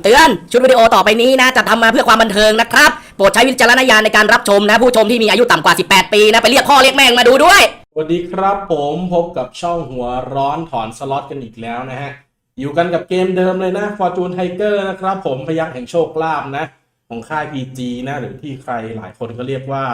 ำเตือน ชุดวิดีโอต่อไปนี้นะจะทำมาเพื่อความบันเทิงนะครับ โปรดใช้วิจารณญาณในการรับชมนะ ผู้ชมที่มีอายุต่ำกว่า 18 ปีนะไปเรียกพ่อเรียกแม่งมาดูด้วย สวัสดีครับผมพบกับช่องหัวร้อนถอนสล็อตกันอีกแล้วนะฮะ อยู่กันกับเกมเดิมเลยนะ Fortune Tiger นะครับผมพยักแห่งโชคลาภนะ ของค่าย PG นะ หรือที่ใครหลายคนก็เรียกว่า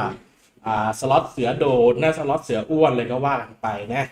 อ่าสล็อตเสือโดดนะสล็อตเสืออ้วนเลยก็ว่ากันไปนะ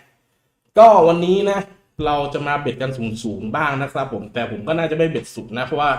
ก็วันนี้นะ เราจะมาเบ็ดกันสูงๆบ้างนะครับผมแต่ผมก็น่าจะไม่เบ็ดสุดนะ เพราะว่า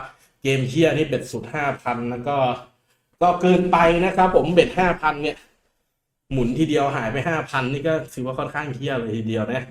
เกมเฮียนี่เบ็ดสุดห้าพันแล้วก็ ก็เกินไปนะครับผมเบ็ดห้าพันเนี่ยหมุนทีเดียวหายไปห้าพันนี่ก็ถือว่าค่อนข้างเฮี้ยเลยทีเดียวนะ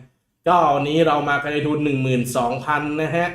ก็วันนี้เรามากันในทุนหนึ่งหมื่นสองพันนะฮะ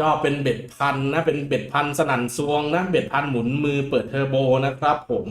ก็เป็นเบ็ดพันนะ เป็นเบ็ดพันสนั่นซวงนะ เบ็ดพันหมุนมือเปิดเทอร์โบนะครับผม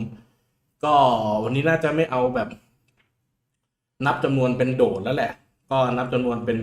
ก็วันนี้น่าจะไม่เอาแบบ นับจำนวนเป็นโดดแล้วแหละ ก็นับจำนวนเป็น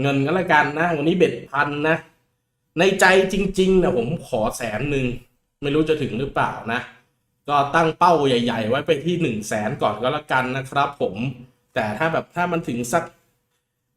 เงินก็แล้วกันนะ วันนี้เบ็ดพันนะ ในใจจริงๆนะผมขอแสนหนึ่งไม่รู้จะถึงหรือเปล่านะ ก็ตั้งเป้าใหญ่ ๆ ไว้ไปที่หนึ่งแสนก่อนก็แล้วกันนะครับ ผมแต่ถ้าแบบถ้ามันถึงสัก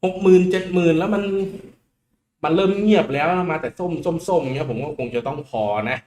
หกหมื่นเจ็ดหมื่นแล้วมันมันเริ่มเงียบแล้วมาแต่ส้มส้มส้มเงี้ยผมก็คงจะต้องพอนะ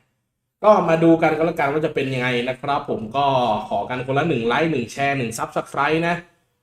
ก็มาดูกันก็แล้วกันว่าจะเป็นยังไงนะครับ ผมก็ขอกันคนละหนึ่งไลค์หนึ่งแชร์หนึ่งซับสไครต์นะ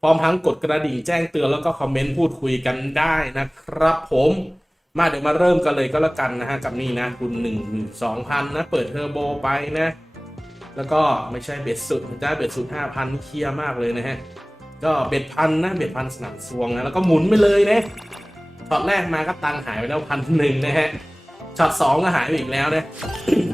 ร้อมทั้งกดกระดิ่งแจ้งเตือนแล้วก็คอมเมนต์พูดคุยกันได้นะครับผมมาเดี๋ยวมาเริ่มกันเลยก็แล้วกันนะฮะกับนี่นะคุณหนึ่งสองพันนะ เปิดเทอร์โบไปนะ แล้วก็ไม่ใช่เบ็ดสุดจ้าเบ็ดสุดห้าพันเคลียร์มากเลยนะฮะ ก็เบ็ดพันนะเบ็ดพันสนามซวงนะ แล้วก็หมุนไปเลยนะช็อตแรกมาก็ตังค์หายไปแล้วพันหนึ่งนะฮะช็อตสองก็หายไปอีกแล้วนะ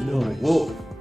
โอ้โห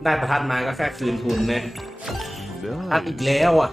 ได้ประทัดมาก็แค่คืนทุนนะประทัดอีกแล้วอะ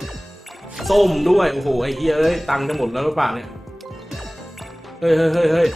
ส้มด้วย โอ้โห ไอ้เหี้ยเอ้ย ตังค์จะหมดแล้วหรือเปล่าเนี่ย เฮ้ยเฮ้ยเฮ้ยเฮ้ย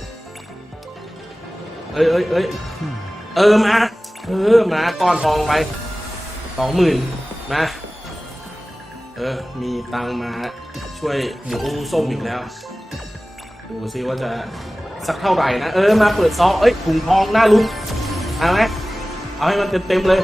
เอ้ยเอ้ยเอ้ยเออ มา เออ มาก้อนทองไปสองหมื่นมา เออ มีตังมาช่วยหมูส้มอีกแล้ว ดูซิว่าจะสักเท่าไหร่นะ เออ มาเปิดซองเอ้ยถุงทองหน้าลุ้นเอาไหมเอาให้มันเต็มๆเลย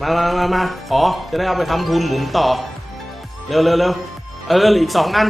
มามามามาขอจะได้เอาไปทำทุนหมุนต่อ เร็วเร็วเร็วเอออีกสองอัน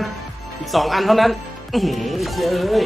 อีกสองอันเท่านั้นอือหือเชียเอ้ย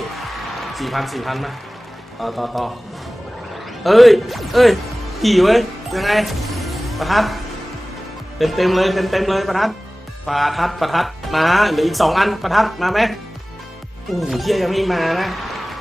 สี่พันสี่พันมาต่อต่อต่อเอ้ย เอ้ยขี่เว้ย ยังไง ประทัด เต็มเต็มเลย เต็มเต็มเลยประทัด ประทัด ประทัด มาเหลืออีกสองอัน ประทัด มาไหมโอ้โหเชี่ยยังไม่มานะ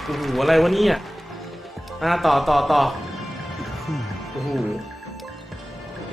โอ้โหอะไรวะเนี่ยมาต่อต่อต่อโอ้โห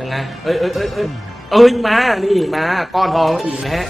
ยังไง เอ้ยเอ้ยเอ้ยเอ้ย เอ้ยมานี่มาก้อนทองอีกนะฮะ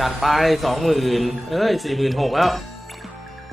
จัดไปสองหมื่นเอ้ยสี่หมื่นหกแล้ว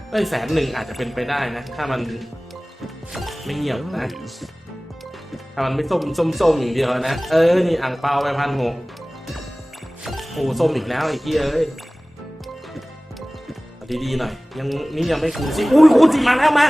เอ้ยแสนหนึ่งอาจจะเป็นไปได้นะ ถ้ามันไม่เงียบนะ ถ้ามันไม่ส้มส้มส้มอย่างเดียวนะ เออนี่อ่างเปาไปพันหกโอ้ส้มอีกแล้วไอ้เหี้เอ้ยดีๆหน่อย ยังนี่ยังไม่คูณสิอุ้ยคูณสิมาแล้วมา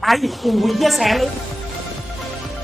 ไปโอ้ยเหี้ยแสนเลย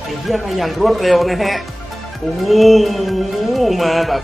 ไอ้เหี้ยมาอย่างรวดเร็วนะฮะ โอ้โหมาแบบ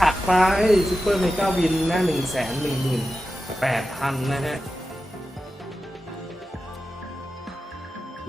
อัดไปซูเปอร์เมกาวินหน้าหนึ่งแสนหนึ่งหมื่นแปดพันนะฮะ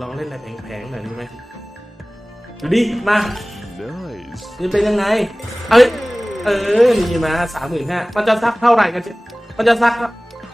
ลองเล่นอะไรแพงๆหน่อยได้ไหมดูดิ มา Nice. นี่เป็นยังไง เอ้ย เออ นี่มาสามหมื่นห้ามันจะซักเท่าไหร่กันเจ๊มันจะซัก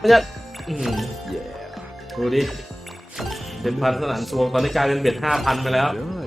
มันจะ อืม Yeah. ดูดิเป็นพันสนานสวงตอนนี้กลายเป็นเบ็ดห้าพันไปแล้ว Nice.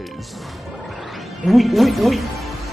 อุ้ยอุ้ยอุ้ย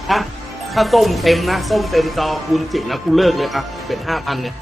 อะถ้าส้มเต็มนะส้มเต็มจอคูณสิบนะกูเลิกเลยอะเป็นห้าพันเนี่ย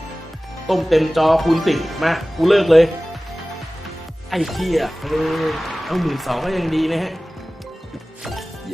ต้มเต็มจอคูณสิบมากูเลิกเลย ไอ้เที่ยเออเอาหมื่นสองก็ยังดีนะฮะ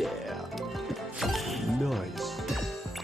Yeah. Nice.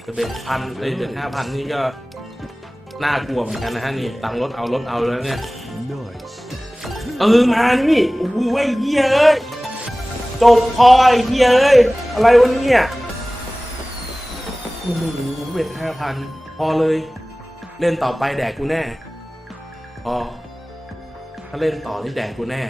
แต่เป็นพันเลยเป็นห้าพันนี่ก็น่ากลัวเหมือนกันนะฮะนี่ตังค์รถเอารถเอาแล้วเนี่ย Nice. เออมานี่โอ้โหไอ้เฮียเอ้ย จบพอไอ้เฮียเอ้ยอะไรวะเนี่ยโอ้โหเบ็ดห้าพันพอเลย เล่นต่อไปแดกกูแน่ พอ ถ้าเล่นต่อนี่แดกกูแน่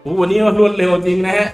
โอ้โหวันนี้มันรวดเร็วจริงนะฮะ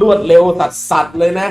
รวดเร็วสัดสัดเลยนะ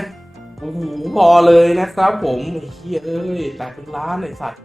โอ้โหพอเลยนะครับผมไอ้เฮียเอ้ยแตกเป็นล้านไอสัตว์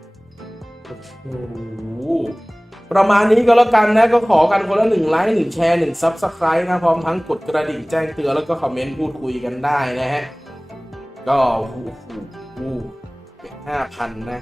โอ้โห ประมาณนี้ก็แล้วกันนะก็ขอกันคนละหนึ่งไลค์หนึ่งแชร์หนึ่งซับสไครต์นะ พร้อมทั้งกดกระดิ่งแจ้งเตือนแล้วก็คอมเมนต์พูดคุยกันได้นะฮะ ก็โอ้โหโอ้โหเบ็ดห้าพันนะ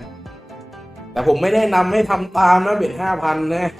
แต่ผมไม่ได้นำให้ทำตามนะเบ็ดห้าพันนะ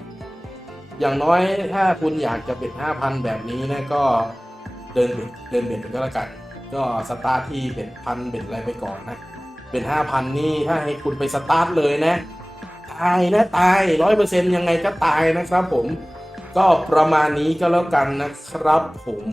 อย่างน้อยถ้าคุณอยากจะเบ็ดห้าพันแบบนี้นะก็เดินเบ็ดเดินเบ็ดก็แล้วกัน ก็สตาร์ทที่เบ็ดพันเบ็ดอะไรไปก่อนนะ เบ็ดห้าพันนี่ถ้าให้คุณไปสตาร์ทเลยนะ ตายนะตายร้อยเปอร์เซ็นยังไงก็ตายนะครับผมก็ประมาณนี้ก็แล้วกันนะครับผม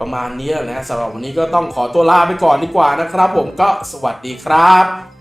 ประมาณนี้แหละนะสำหรับวันนี้ก็ต้องขอตัวลาไปก่อนดีกว่านะครับผมก็สวัสดีครับ